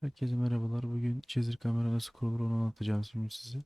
Herkese merhabalar. Bugün Cezir kamera nasıl kurulur onu anlatacağım şimdi size.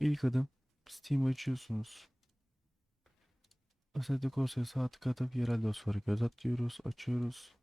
İlk adım Steam açıyorsunuz. Assetto Corsa'ya sağ tık atıp yerel dosyaları göz at diyoruz. Açıyoruz.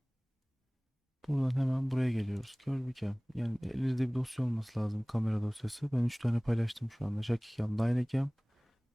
Buradan hemen buraya geliyoruz. Curvicam. Yani elinizde bir dosya olması lazım. Kamera dosyası. Ben 3 tane paylaştım şu anda. Shakicam, Dynacam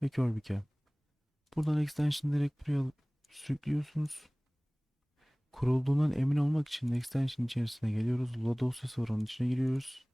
ve Curvicam. Buradan extension direkt buraya alıp sürüklüyorsunuz. Kurulduğundan emin olmak için extension içerisine geliyoruz. Load dosyası var onun içine giriyoruz.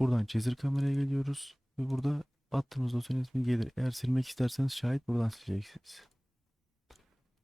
Buradan Cezir kameraya geliyoruz. Ve burada attığımız dosyanın ismi gelir. Eğer silmek isterseniz şayet buradan sileceksiniz.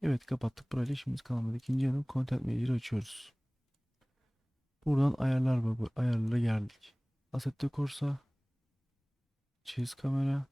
Evet kapattık. Burayla işimiz kalmadı. İkinci adım Content Manager'ı açıyoruz. Buradan ayarlar. Bu ayarlara geldik. Assetto Corsa Çiz kamera.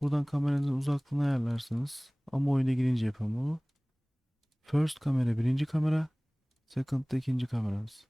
Buradan kameranızın uzaklığını ayarlarsınız. Ama oyuna girince yapın bunu. First kamera birinci kamera. Second da ikinci kameranız.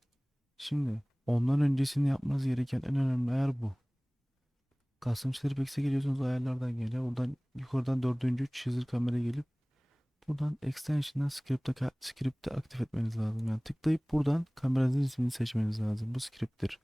Şimdi ondan öncesini yapmanız gereken en önemli ayar bu. Custom Steripex'e geliyorsunuz ayarlardan geliyor. Buradan yukarıdan dördüncü çizir kameraya gelip buradan extension'dan script'e script'e aktif etmeniz lazım. Yani tıklayıp buradan kameranızın ismini seçmeniz lazım. Bu script'tir.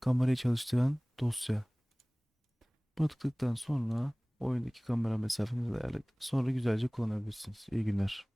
Kamerayı çalıştıran dosya. Bunu tıkladıktan sonra oyundaki kamera mesafenizi ayarladık. Sonra güzelce kullanabilirsiniz. İyi günler.